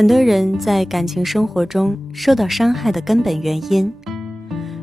很多人在感情生活中受到伤害的根本原因，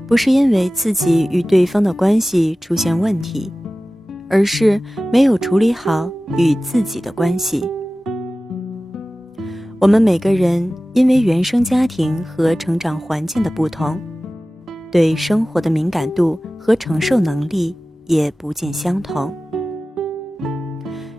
不是因为自己与对方的关系出现问题，而是没有处理好与自己的关系。我们每个人因为原生家庭和成长环境的不同，对生活的敏感度和承受能力也不尽相同。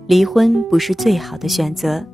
离婚不是最好的选择，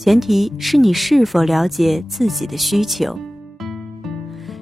前提是你是否了解自己的需求。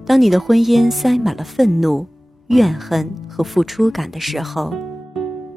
当你的婚姻塞满了愤怒、怨恨和付出感的时候，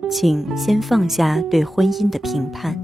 请先放下对婚姻的评判，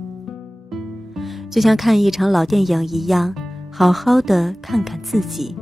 就像看一场老电影一样，好好的看看自己，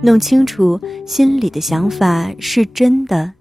弄清楚心里的想法是真的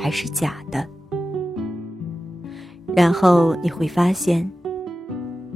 还是假的。然后你会发现，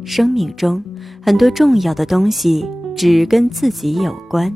生命中很多重要的东西只跟自己有关，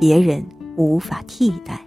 别人无法替代。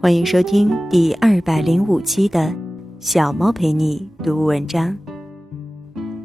欢迎收听第二百零五期的《小猫陪你读文章》。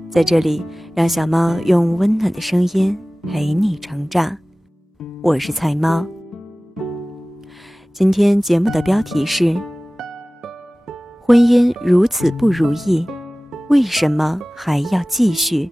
在这里，让小猫用温暖的声音陪你成长。我是菜猫。今天节目的标题是。婚姻如此不如意，为什么还要继续？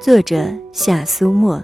作者夏苏沫。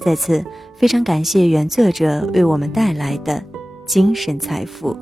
在此，非常感谢原作者为我们带来的精神财富。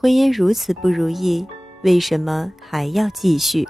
婚姻如此不如意，为什么还要继续？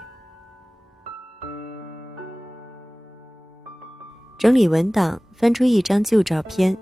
整理文档，翻出一张旧照片，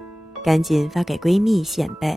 赶紧发给闺蜜显摆：“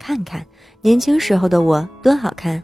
看看年轻时候的我多好看。”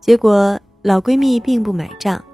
结果老闺蜜并不买账，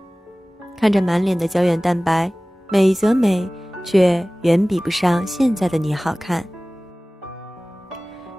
看着满脸的胶原蛋白，美则美，却远比不上现在的你好看。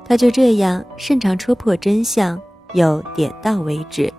他就这样擅长戳破真相，又点到为止。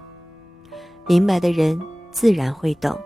明白的人自然会懂。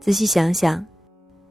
仔细想想，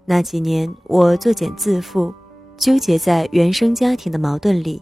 那几年我作茧自缚，纠结在原生家庭的矛盾里，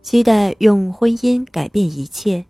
期待用婚姻改变一切，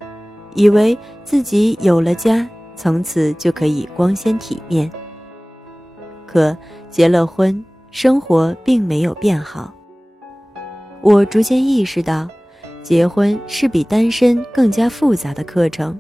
以为自己有了家，从此就可以光鲜体面。可结了婚，生活并没有变好。我逐渐意识到，结婚是比单身更加复杂的课程。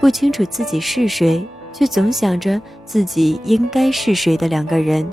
不清楚自己是谁，却总想着自己应该是谁的两个人，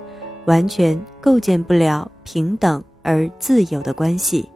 完全构建不了平等而自由的关系。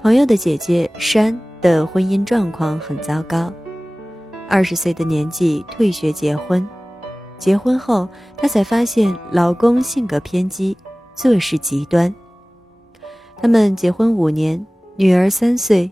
朋友的姐姐珊的婚姻状况很糟糕，二十岁的年纪退学结婚，结婚后她才发现老公性格偏激，做事极端。他们结婚五年，女儿三岁，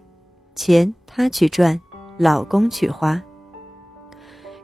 钱她去赚，老公去花。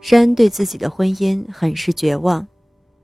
山对自己的婚姻很是绝望，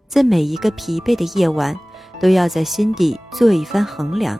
在每一个疲惫的夜晚，都要在心底做一番衡量。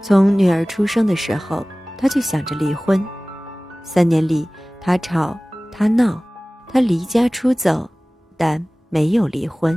从女儿出生的时候，他就想着离婚。三年里，他吵，他闹，他离家出走，但没有离婚。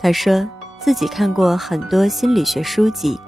他说。自己看过很多心理学书籍，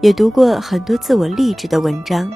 也读过很多自我励志的文章，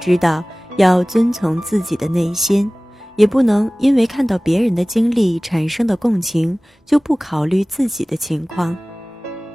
知道要遵从自己的内心，也不能因为看到别人的经历产生的共情就不考虑自己的情况，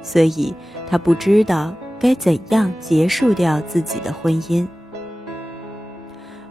所以他不知道该怎样结束掉自己的婚姻。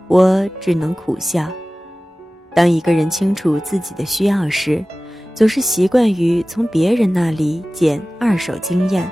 我只能苦笑，当一个人清楚自己的需要时。总是习惯于从别人那里捡二手经验，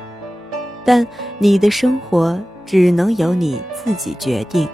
但你的生活只能由你自己决定。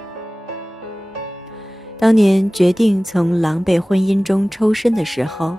当年决定从狼狈婚姻中抽身的时候，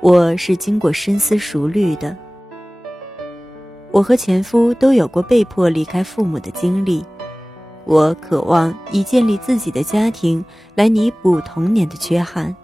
我是经过深思熟虑的。我和前夫都有过被迫离开父母的经历，我渴望以建立自己的家庭来弥补童年的缺憾。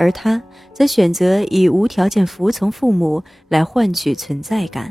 而他则选择以无条件服从父母来换取存在感。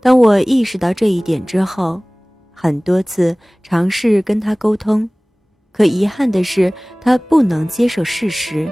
当我意识到这一点之后，很多次尝试跟他沟通，可遗憾的是，他不能接受事实。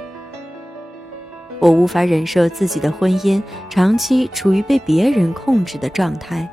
我无法忍受自己的婚姻长期处于被别人控制的状态，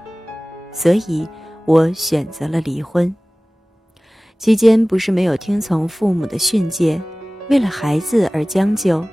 所以我选择了离婚。期间不是没有听从父母的训诫，为了孩子而将就，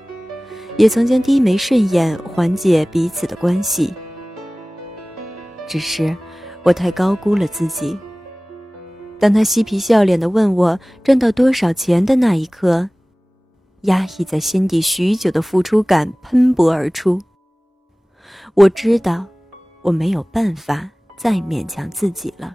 也曾经低眉顺眼缓解彼此的关系。只是我太高估了自己。当他嬉皮笑脸地问我赚到多少钱的那一刻。压抑在心底许久的付出感喷薄而出。我知道，我没有办法再勉强自己了。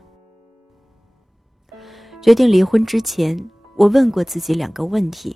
决定离婚之前，我问过自己两个问题：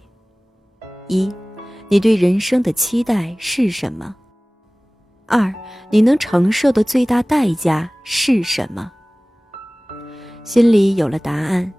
一，你对人生的期待是什么？二，你能承受的最大代价是什么？心里有了答案。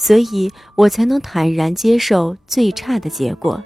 所以我才能坦然接受最差的结果。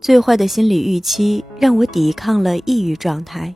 最坏的心理预期让我抵抗了抑郁状态，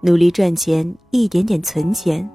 努力赚钱，一点点存钱，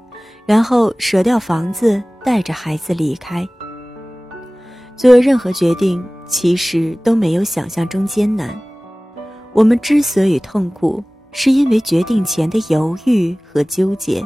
然后舍掉房子，带着孩子离开。做任何决定其实都没有想象中艰难。我们之所以痛苦，是因为决定前的犹豫和纠结。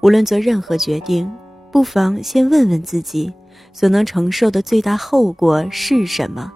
无论做任何决定。不妨先问问自己，所能承受的最大后果是什么？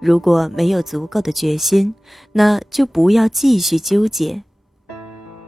如果没有足够的决心，那就不要继续纠结。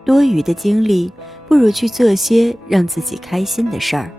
多余的精力，不如去做些让自己开心的事儿。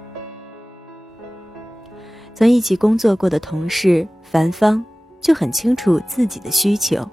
曾一起工作过的同事樊芳就很清楚自己的需求。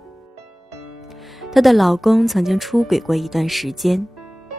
她的老公曾经出轨过一段时间。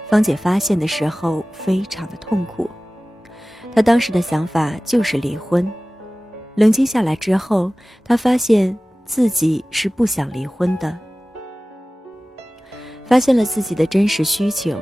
芳姐发现的时候非常的痛苦，她当时的想法就是离婚。冷静下来之后，她发现自己是不想离婚的。发现了自己的真实需求，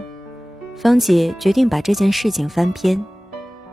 芳姐决定把这件事情翻篇。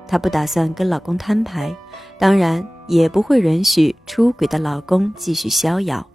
她不打算跟老公摊牌，当然也不会允许出轨的老公继续逍遥。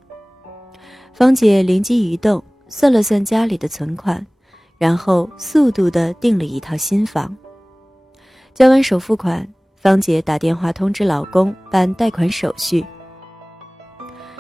芳姐灵机一动，算了算家里的存款。然后速度的订了一套新房。交完首付款，芳姐打电话通知老公办贷款手续。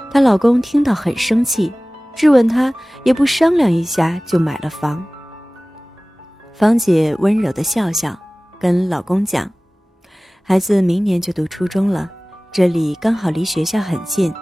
她老公听到很生气，质问她也不商量一下就买了房。芳姐温柔的笑笑，跟老公讲：“孩子明年就读初中了，这里刚好离学校很近。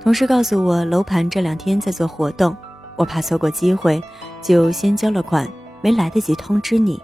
同事告诉我，楼盘这两天在做活动。”我怕错过机会，就先交了款，没来得及通知你。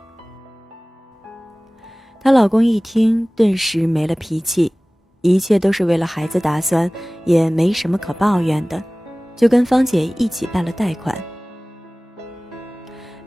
她老公一听，顿时没了脾气，一切都是为了孩子打算，也没什么可抱怨的，就跟芳姐一起办了贷款。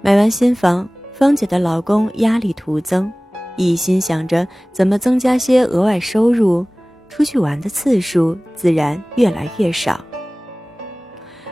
买完新房，芳姐的老公压力徒增，一心想着怎么增加些额外收入，出去玩的次数自然越来越少。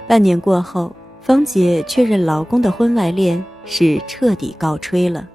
半年过后。芳姐确认老公的婚外恋是彻底告吹了。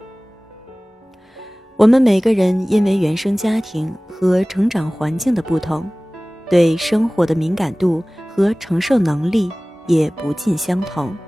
我们每个人因为原生家庭和成长环境的不同，对生活的敏感度和承受能力也不尽相同。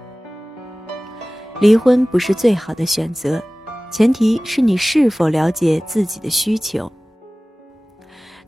离婚不是最好的选择，前提是你是否了解自己的需求。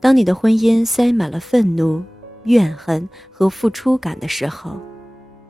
当你的婚姻塞满了愤怒、怨恨和付出感的时候，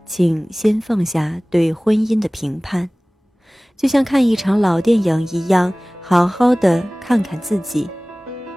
请先放下对婚姻的评判，就像看一场老电影一样，好好的看看自己，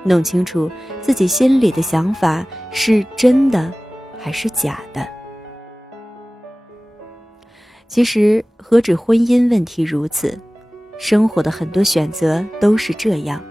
弄清楚自己心里的想法是真的还是假的。其实何止婚姻问题如此，生活的很多选择都是这样。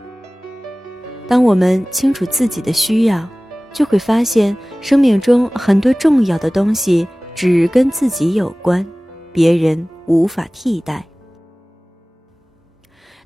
当我们清楚自己的需要，就会发现生命中很多重要的东西。只跟自己有关，别人无法替代。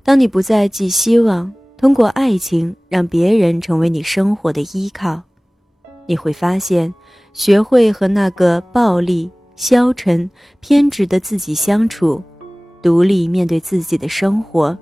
当你不再寄希望通过爱情让别人成为你生活的依靠，你会发现，学会和那个暴力、消沉、偏执的自己相处，独立面对自己的生活，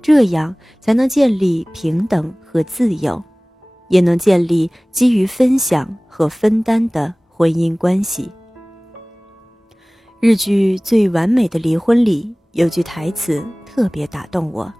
这样才能建立平等和自由，也能建立基于分享和分担的婚姻关系。日剧《最完美的离婚》里有句台词特别打动我，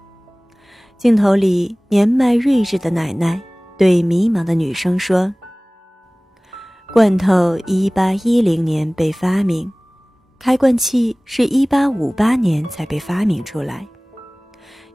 镜头里年迈睿智的奶奶对迷茫的女生说：“罐头一八一零年被发明，开罐器是一八五八年才被发明出来。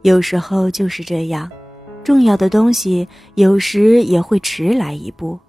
有时候就是这样，重要的东西有时也会迟来一步，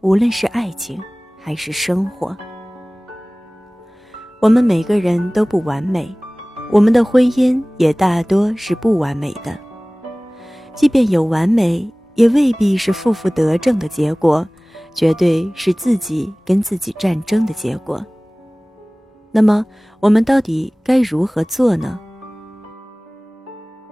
无论是爱情还是生活。”我们每个人都不完美，我们的婚姻也大多是不完美的。即便有完美，也未必是负负得正的结果，绝对是自己跟自己战争的结果。那么，我们到底该如何做呢？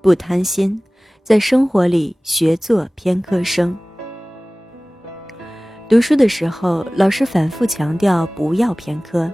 不贪心，在生活里学做偏科生。读书的时候，老师反复强调不要偏科，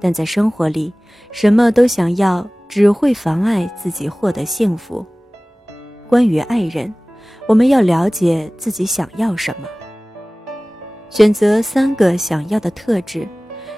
但在生活里，什么都想要，只会妨碍自己获得幸福。关于爱人，我们要了解自己想要什么，选择三个想要的特质，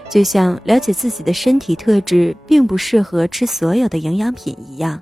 就像了解自己的身体特质并不适合吃所有的营养品一样，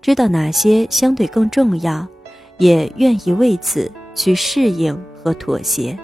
知道哪些相对更重要，也愿意为此去适应。和妥协。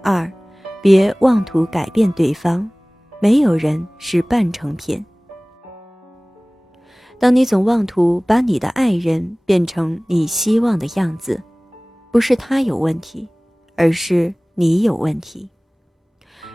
二，别妄图改变对方，没有人是半成品。当你总妄图把你的爱人变成你希望的样子，不是他有问题，而是你有问题。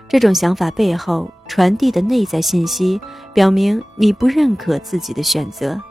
这种想法背后传递的内在信息，表明你不认可自己的选择，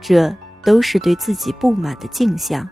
这都是对自己不满的镜像。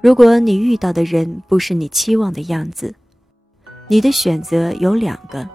如果你遇到的人不是你期望的样子，你的选择有两个：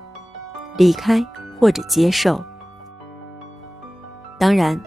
离开或者接受。当然，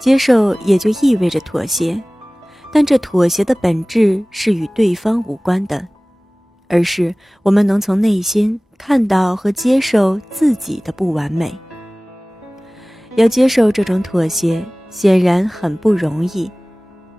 接受也就意味着妥协，但这妥协的本质是与对方无关的，而是我们能从内心看到和接受自己的不完美。要接受这种妥协，显然很不容易。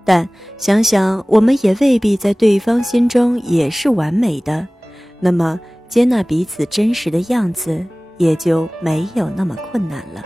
但想想，我们也未必在对方心中也是完美的，那么接纳彼此真实的样子也就没有那么困难了。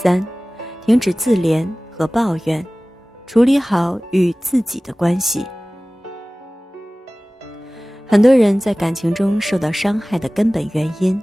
三，停止自怜和抱怨，处理好与自己的关系。很多人在感情中受到伤害的根本原因，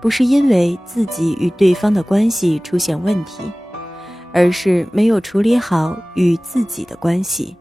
不是因为自己与对方的关系出现问题。而是没有处理好与自己的关系。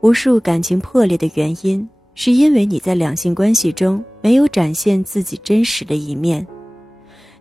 无数感情破裂的原因，是因为你在两性关系中没有展现自己真实的一面。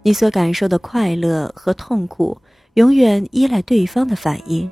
你所感受的快乐和痛苦，永远依赖对方的反应。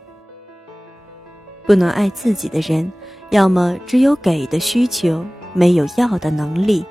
不能爱自己的人，要么只有给的需求，没有要的能力；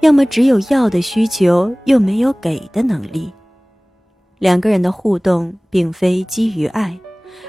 要么只有要的需求，又没有给的能力。两个人的互动并非基于爱，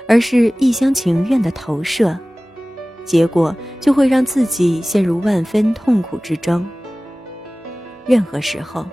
而是一厢情愿的投射，结果就会让自己陷入万分痛苦之中。任何时候，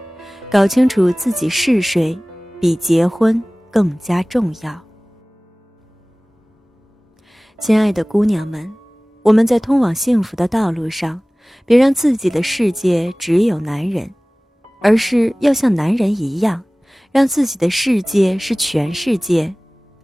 搞清楚自己是谁，比结婚更加重要。亲爱的姑娘们，我们在通往幸福的道路上，别让自己的世界只有男人，而是要像男人一样。让自己的世界是全世界，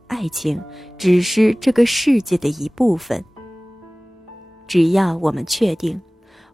爱情只是这个世界的一部分。只要我们确定，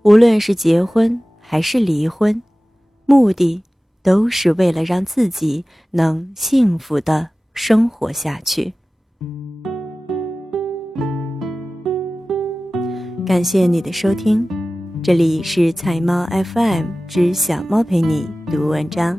无论是结婚还是离婚，目的都是为了让自己能幸福的生活下去。感谢你的收听，这里是菜猫 FM 之小猫陪你读文章。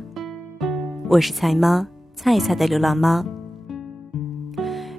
我是菜猫，菜菜的流浪猫。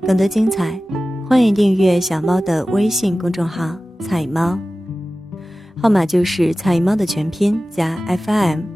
更多精彩，欢迎订阅小猫的微信公众号“菜猫”，号码就是“菜猫”的全拼加 FM。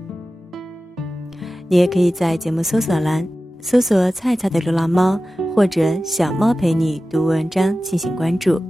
你也可以在节目搜索栏搜索“菜菜的流浪猫”或者“小猫陪你读文章”进行关注，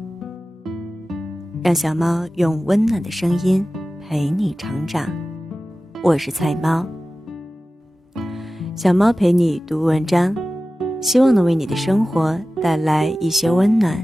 让小猫用温暖的声音陪你成长。我是菜猫。小猫陪你读文章，希望能为你的生活带来一些温暖。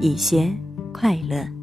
一些快乐。